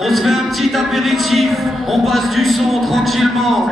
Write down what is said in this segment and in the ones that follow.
on se fait un petit apéritif, on passe du son tranquillement.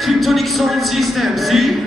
Kryptonic Sound System, si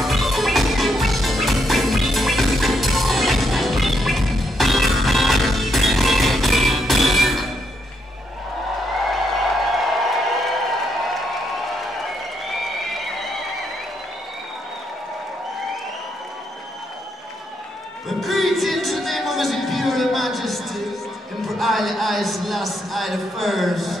Smiley Eyes, Last Eye the First.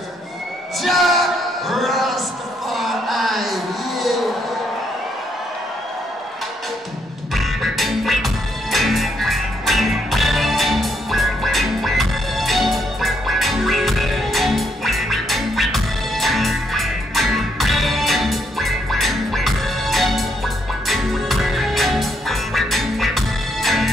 Joe!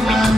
my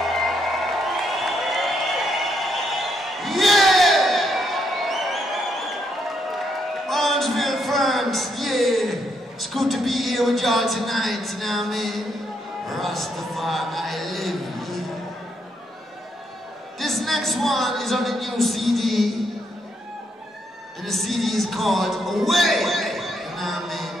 called Away. Amen.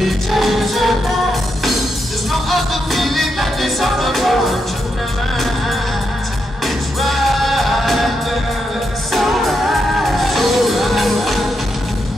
There's no other feeling this It's right So right.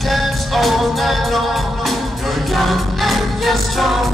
Dance all night long. You're young and you're strong.